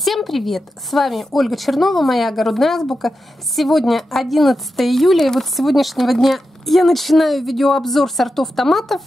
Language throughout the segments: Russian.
Всем привет! С вами Ольга Чернова, моя огородная азбука. Сегодня 11 июля, и вот с сегодняшнего дня я начинаю видеообзор сортов томатов,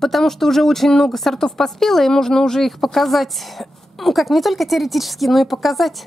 потому что уже очень много сортов поспело, и можно уже их показать, ну как, не только теоретически, но и показать.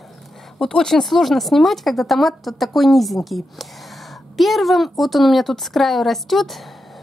Вот очень сложно снимать, когда томат такой низенький. Первым, вот он у меня тут с краю растет,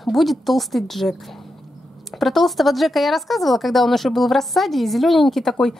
будет толстый джек. Про толстого джека я рассказывала, когда он еще был в рассаде, зелененький такой.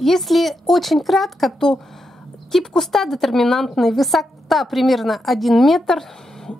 Если очень кратко, то тип куста детерминантный, высота примерно 1 метр.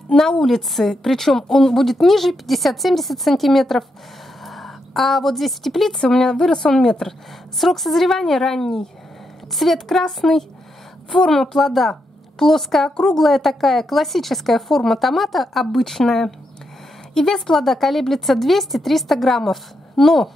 На улице, причем он будет ниже 50-70 сантиметров. А вот здесь в теплице у меня вырос он метр. Срок созревания ранний. Цвет красный. Форма плода плоско-округлая такая, классическая форма томата, обычная. И вес плода колеблется 200-300 граммов. Но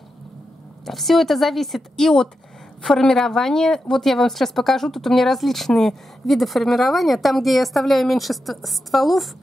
все это зависит и от формирование. Вот я вам сейчас покажу. Тут у меня различные виды формирования. Там, где я оставляю меньше стволов,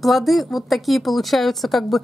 плоды вот такие получаются как бы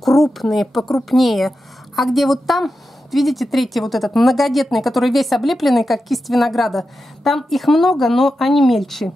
крупные, покрупнее. А где вот там, видите, третий вот этот многодетный, который весь облепленный, как кисть винограда, там их много, но они мельче.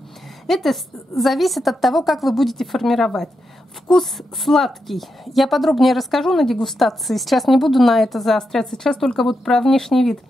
Это зависит от того, как вы будете формировать. Вкус сладкий. Я подробнее расскажу на дегустации. Сейчас не буду на это заостряться. Сейчас только вот про внешний вид.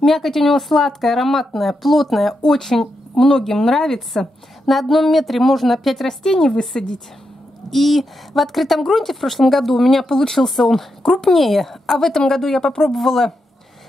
Мякоть у него сладкая, ароматная, плотная, очень многим нравится. На одном метре можно 5 растений высадить. И в открытом грунте в прошлом году у меня получился он крупнее, а в этом году я попробовала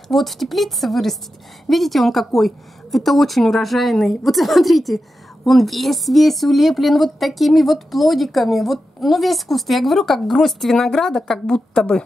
вот в теплице вырастить. Видите, он какой? Это очень урожайный. Вот смотрите, он весь-весь улеплен вот такими вот плодиками. Вот, ну, весь куст. Я говорю, как гроздь винограда, как будто бы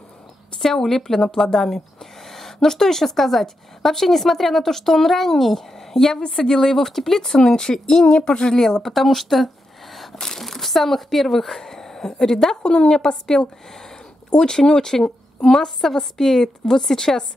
вся улеплена плодами. Ну что еще сказать? Вообще, несмотря на то, что он ранний, я высадила его в теплицу нынче и не пожалела, потому что в самых первых рядах он у меня поспел. Очень-очень массово спеет. Вот сейчас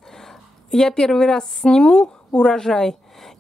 я первый раз сниму урожай,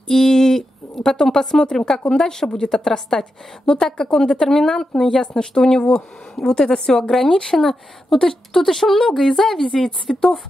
и потом посмотрим, как он дальше будет отрастать. Но так как он детерминантный, ясно, что у него вот это все ограничено. Ну, тут еще много и завязей, и цветов.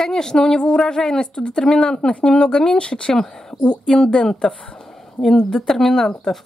Конечно, у него урожайность у детерминантных немного меньше, чем у индентов, индетерминантов.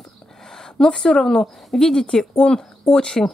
Но все равно, видите, он очень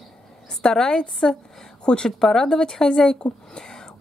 старается, хочет порадовать хозяйку.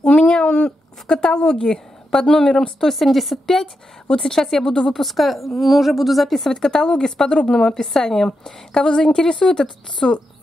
У меня он в каталоге под номером 175. Вот сейчас я буду выпускать, ну, уже буду записывать каталоги с подробным описанием. Кого заинтересует этот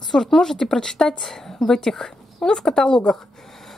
сорт, можете прочитать в этих, ну, в каталогах.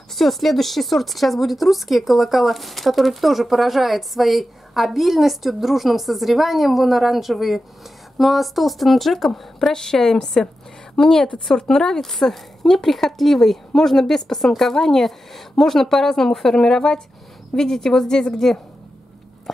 Все, следующий сорт сейчас будет русские колокола, который тоже поражает своей обильностью, дружным созреванием, вон оранжевые. Ну а с толстым джеком прощаемся. Мне этот сорт нравится, неприхотливый, можно без посанкования, можно по-разному формировать. Видите, вот здесь, где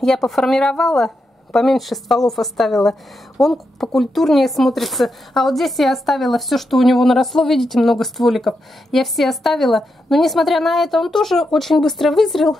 я поформировала, поменьше стволов оставила, он покультурнее смотрится. А вот здесь я оставила все, что у него наросло, видите, много стволиков. Я все оставила, но несмотря на это, он тоже очень быстро вызрел.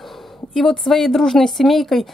И вот своей дружной семейкой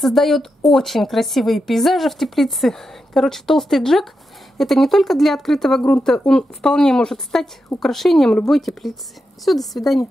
создает очень красивые пейзажи в теплице. Короче, толстый джек это не только для открытого грунта, он вполне может стать украшением любой теплицы. Все, до свидания.